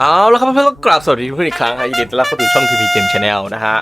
เอาแล้วครับเพื่อนๆก็กราบสวัสดีเพื่อนอีกครั้งครับยินดีต้อนรับเข้าสู่ช่อง TP Gem Channel นะฮะ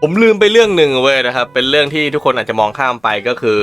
ผมลืมไปเรื่องหนึ่งเว้ยนะครับ เป็นเรื่องที่ทุกคนอาจจะมองข้ามไปก็คือ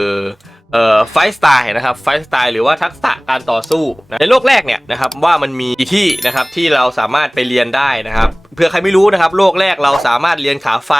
เอ่อไฟสไตล์นะครับไฟสไตล์หรือว่าทักษะการต่อสู้นะในโลกแรกเนี่ยนะครับว่ามันมีที่นะครับที่เราสามารถไปเรียนได้นะครับเผื่อใครไม่รู้นะครับ โลกแรกเราสามารถเรียนขาไฟ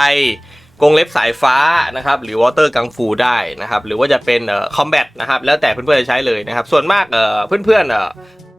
กงเล็บสายฟ้านะครับหรือวอเตอร์กังฟูได้นะครับหรือว่าจะเป็นเอ่อคอมแบทนะครับแล้วแต่เพื่อนๆจะใช้เลยนะครับส่วนมากเอ่อเพื่อนๆเอ่อ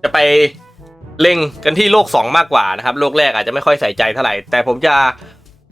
จะไป เล็งกันที่โลก 2 มากกว่านะครับโลกแรกอาจจะไม่ค่อยใส่ใจเท่าไหร่ แต่ผมจะ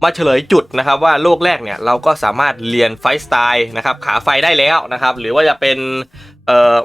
มาเฉลยจุดนะครับว่าโลกแรกเนี่ยเราก็สามารถเรียนไฟสไตล์นะครับขาไฟได้แล้วนะครับหรือว่าจะเป็น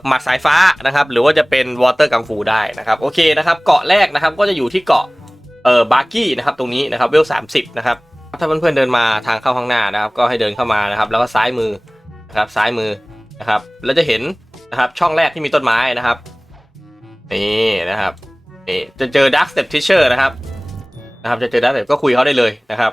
หมัดสายฟ้านะครับหรือว่าจะเป็นวอเตอร์กังฟูได้นะครับโอเคนะครับเกาะแรกนะครับก็จะอยู่ที่เกาะเอ่อบาร์กี้นะครับตรงนี้นะครับเวลสามสิบนะครับถ้าเพื่อนๆเดินมาทางเข้าข้างหน้านะครับก็ให้เดินเข้ามานะครับแล้วก็ซ้ายมือนะครับซ้ายมือนะครับแล้วจะเห็นนะครับช่องแรกที่มีต้นไม้นะครับนี่นะครับ นี่จะเจอ Dark Step Teacher นะครับนะครับ จะเจอ Dark Step ก็คุยเขาได้เลยนะครับ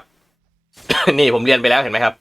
นี่ผมเรียนไปแล้วเห็นไหมครับ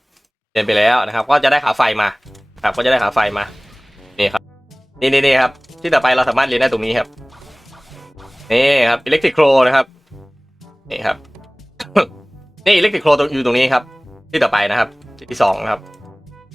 เรียนไปแล้วนะครับ ก็จะได้ขาไฟมาครับ ก็จะได้ขาไฟมานี่ครับ นี่นี่นี่ครับ ที่ต่อไปเราสามารถเรียนได้ตรงนี้ครับนี่ครับ Electric Crow นะครับนี่ครับนี่อิเล็กทริกโครอยู่ตรงนี้ครับ ที่ต่อไปนะครับที่สองนะครับ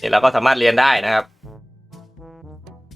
นี่เราก็สามารถเรียนได้นะครับ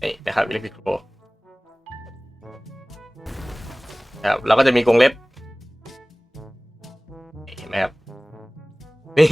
นี่นะครับอิเล็กทริกโคร ครับเราก็จะมีกรงเล็บเห็นไหมครับนี่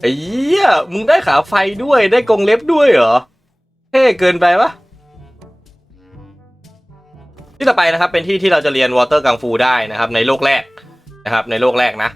ไอ้เหี้ยมึงได้ขาไฟด้วยได้กรงเล็บด้วยเหรอเท่เกินไปปะที่ต่อไปนะครับเป็นที่ที่เราจะเรียนวอเตอร์กังฟูได้นะครับ ในโลกแรกนะครับในโลกแรกนะ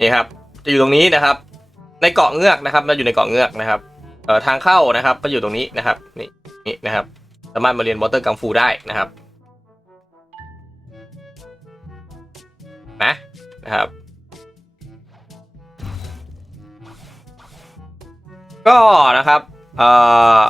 นี่ครับจะอยู่ตรงนี้นะครับ ในเกาะเงือกนะครับเราอยู่ในเกาะเงือกนะครับเอ่อทางเข้านะครับก็อยู่ตรงนี้นะครับนี่นี่นะครับ สามารถมาเรียนวอเตอร์กังฟูได้นะครับ นะนะครับก็นะครับเอ่อ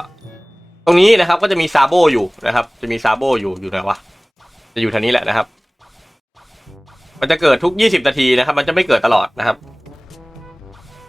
ตรงนี้นะครับก็จะมีซาโบอยู่นะครับ จะมีซาโบอยู่อยู่ไหนวะจะอยู่ทางนี้แหละนะครับ มันจะเกิดทุก 20 นาทีนะครับ มันจะไม่เกิดตลอดนะครับ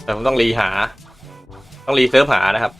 แต่ผมต้องรีหา ต้องรีเซิร์ฟหานะครับ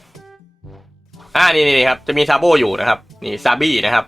อ่านี่นี่ครับจะมีซาโบอยู่นะครับ นี่ซาบี้นะครับ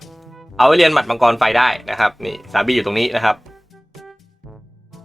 เอาไว้เรียนหมัดมังกรไฟได้นะครับ นี่ซาบี้อยู่ตรงนี้นะครับ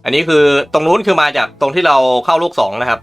อันนี้คือตรงนู้นคือมาจากตรงที่เราเข้าลูกสองนะครับ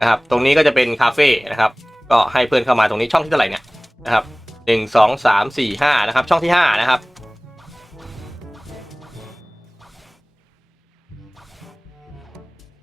นะครับ ตรงนี้ก็จะเป็นคาเฟ่นะครับ ก็ให้เพื่อนเข้ามาตรงนี้ช่องที่เท่าไหร่เนี่ยนะครับหนึ่งสองสามสี่ห้านะครับ ช่องที่ห้านะครับ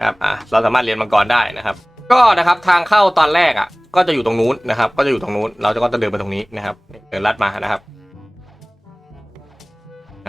ครับอะเราสามารถเรียนมังกรได้นะครับ ก็นะครับทางเข้าตอนแรกอะ ก็จะอยู่ตรงนู้นนะครับ ก็จะอยู่ตรงนู้น เราจะก็จะเดินไปตรงนี้นะครับเดินลัดมานะครับ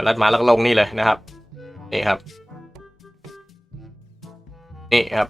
ลัดมาแล้วก็ลงนี่เลยนะครับนี่ครับ นี่ครับ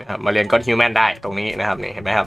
นะครับ มาเรียนก้อนฮิวแมนได้ตรงนี้นะครับนี่เห็นไหมครับ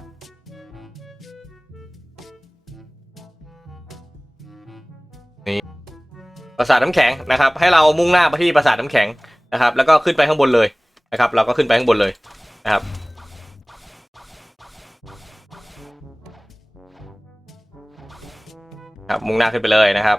นี่ปราสาทน้ำแข็งนะครับ ให้เรามุ่งหน้าไปที่ปราสาทน้ำแข็งนะครับ แล้วก็ขึ้นไปข้างบนเลยนะครับ เราก็ขึ้นไปข้างบนเลยนะครับครับมุ่งหน้าขึ้นไปเลยนะครับ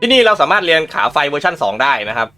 ที่นี่เราสามารถเรียนขาไฟเวอร์ชัน2 ได้นะครับ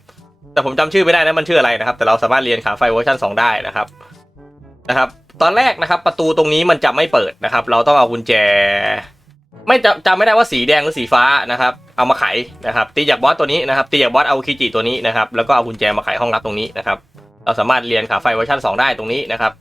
แต่ผมจำชื่อไม่ได้นะมันชื่ออะไรนะครับ แต่เราสามารถเรียนขาไฟเวอร์ชัน2 ได้นะครับนะครับตอนแรกนะครับประตูตรงนี้มันจะไม่เปิดนะครับ เราต้องเอากุญแจ ไม่จำจำไม่ได้ว่าสีแดงหรือสีฟ้านะครับ เอามาไขนะครับ ตีจากบอสตัวนี้นะครับ ตีจากบอสเอาคิจิตัวนี้นะครับแล้วก็เอากุญแจมาไขห้องลับตรงนี้นะครับ เราสามารถเรียนขาไฟเวอร์ชัน2 ได้ตรงนี้นะครับ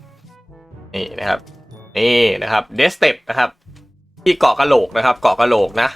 นี่นะครับนี่นะครับเดสเต็ปนะครับ ที่เกาะกระโหลกนะครับ เกาะกระโหลกนะ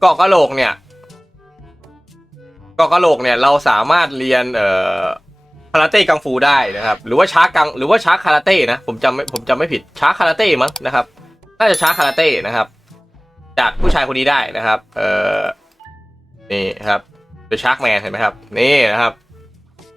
เกาะกระโหลกเนี่ย กาะกะโหลกเนี่ยเราสามารถเรียนเอ่อคาราเต้กังฟูได้นะครับ หรือว่าช้ากังหรือว่าช้าคาราเต้นะผมจำไม่ผมจำไม่ผิดช้าคาราเต้มั้งนะครับ น่าจะช้าคาราเต้นะครับ จากผู้ชายคนนี้ได้นะครับ เอ่อนี่ครับเดอะชาร์กแมนเห็นไหมครับนี่นะครับ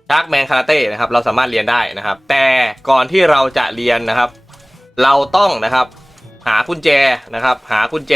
ชาร์กแมนคาราเต้นะครับ เราสามารถเรียนได้นะครับ แต่ก่อนที่เราจะเรียนนะครับ เราต้องนะครับ หากุญแจนะครับ หากุญแจ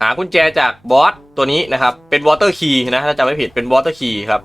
หากุญแจจากบอสตัวนี้นะครับ เป็นวอเตอร์คีย์นะถ้าจำไม่ผิดเป็นวอเตอร์คีย์ครับ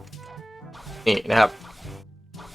นี่นะครับ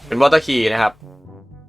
เป็นวอเตอร์คีย์นะครับ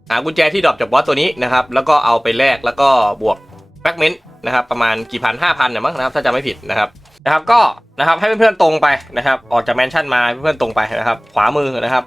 หากุญแจที่ดรอปจากบอสตัวนี้นะครับ แล้วก็เอาไปแลกแล้วก็บวกแฟกเมนต์นะครับ ประมาณกี่พันห้าพันเนี่ยมั้งนะครับ ถ้าจำไม่ผิดนะครับนะครับ ก็นะครับให้เพื่อนๆตรงไปนะครับ ออกจากแมนชั่นมาเพื่อนๆตรงไปนะครับ ขวามือนะครับ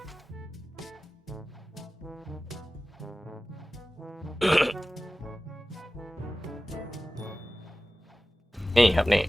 นี่ครับนี่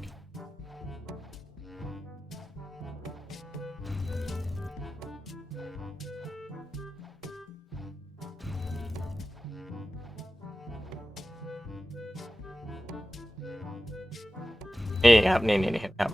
นี่ครับนี่นี่นี่ครับ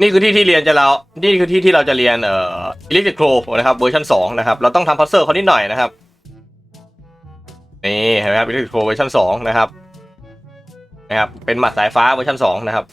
นี่คือที่ที่เรียนจะเรา นี่คือที่ที่เราจะเรียนเอ่อ Electric Pro นะครับเวอร์ชันสองนะครับ เราต้องทำพัซเซอร์เขานิดหน่อยนะครับ นี่เห็นไหมครับ Electric Pro เวอร์ชันสองนะครับ นะครับ เป็นหมัดสายฟ้าเวอร์ชันสองนะครับ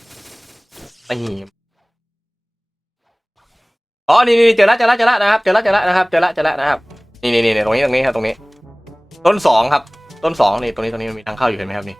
นี่อ๋อ นี่นี่เจอล้วเจอล้วเจอล้วนะครับ เจอล้วเจอล้วนะครับ เจอล้วเจอล้วนะครับ นี่นี่นี่ตรงนี้ตรงนี้ครับตรงนี้ ต้นสองครับ ต้นสองนี่ตรงนี้ตรงนี้มันมีทางเข้าอยู่เห็นไหมครับนี่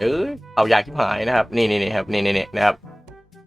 เออเอายาคิบหายนะครับ นี่นี่นี่ครับ นี่นี่นี่นะครับ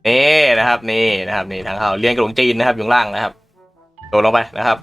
นี่นะครับ นี่นะครับนี่ทางเข้าเรียนกระหลงจีนนะครับอยู่ล่างนะครับโดดลงไปนะครับ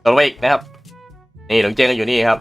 โดดลงไปอีกนะครับ นี่หลงเจนก็อยู่นี่ครับ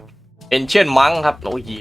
เอนเชียนมังครับโอ้ย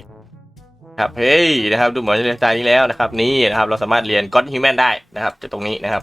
ครับเฮ้ยนะครับดูเหมือนจะเรียนสไตล์นี้แล้วนะครับ นี่นะครับเราสามารถเรียนก็อดฮิวแมนได้นะครับจากตรงนี้นะครับ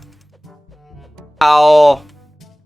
เอา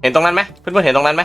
เห็นตรงนั้นไหมเพื่อนๆเห็นตรงนั้นไหม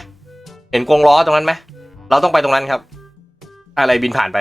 เห็นกรงล้อตรงนั้นไหมเราต้องไปตรงนั้นครับ อะไรบินผ่านไป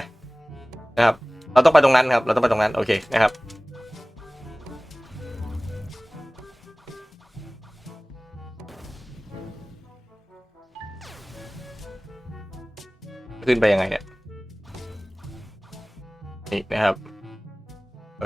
นะครับ เราต้องไปตรงนั้นครับ เราต้องไปตรงนั้นโอเคนะครับ ขึ้นไปยังไงเนี่ย นี่นะครับ เอ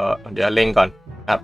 อเดี๋ยวเล่งก่อนครับ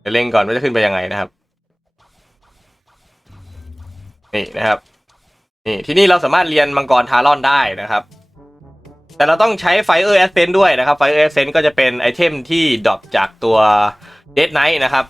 เดี๋ยวเล่งก่อนว่าจะขึ้นไปยังไงนะครับ นี่นะครับ นี่ที่นี่เราสามารถเรียนมังกรทารอนได้นะครับ แต่เราต้องใช้ Fire Essence ด้วยนะครับ Fire Essence ก็จะเป็นไอเทมที่ดรอปจากตัว Dead Knight นะครับ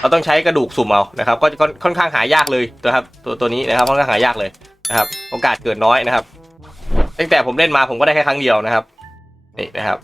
เราต้องใช้กระดูกสุ่มเอานะครับ ก็ค่อนค่อนข้างหายากเลยนะครับ ตัวตัวนี้นะครับค่อนข้างหายากเลย นะครับ โอกาสเกิดน้อยนะครับ ตั้งแต่ผมเล่นมาผมก็ได้แค่ครั้งเดียวนะครับ นี่นะครับ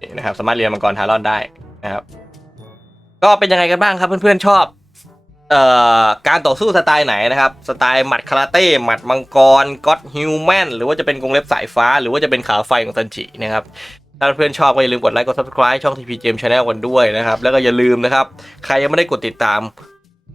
นี่นะครับ สามารถเรียนมังกรทารอนได้นะครับ ก็เป็นยังไงกันบ้างครับเพื่อนๆชอบเอ่อการต่อสู้สไตล์ไหนนะครับ สไตล์หมัดคาราเต้หมัดมังกรก็อดฮิวแมนหรือว่าจะเป็นกรงเล็บสายฟ้า หรือว่าจะเป็นขาไฟของซันจินะครับ ถ้าเพื่อนชอบก็อย่าลืมกดไลค์กด subscribe ช่อง TP Gem Channel กันด้วยนะครับ แล้วก็อย่าลืมนะครับ ใครยังไม่ได้กดติดตาม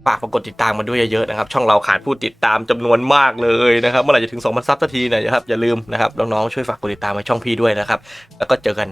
ฝากมากดติดตามมาด้วยเยอะๆนะครับ ช่องเราขาดผู้ติดตามจำนวนมากเลยนะครับ เมื่อไหร่จะถึง 2,000 ซับสักทีนยนะครับ อย่าลืมนะครับน้องๆช่วยฝากกดติดตามให้ช่องพี่ด้วยนะครับ แล้วก็เจอกัน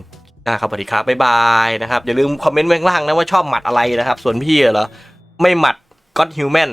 น้าครับสวัสดีครับบ๊ายบายนะครับ อย่าลืมคอมเมนต์ไว้ข้างล่างนะว่าชอบหมัดอะไรนะครับ ส่วนพี่เหรอไม่หมัดก็ฮิวแมน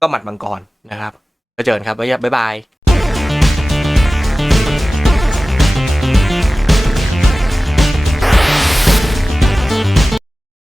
ก็หมัดมังกรนะครับแล้วเจอกันครับบ๊ายบาย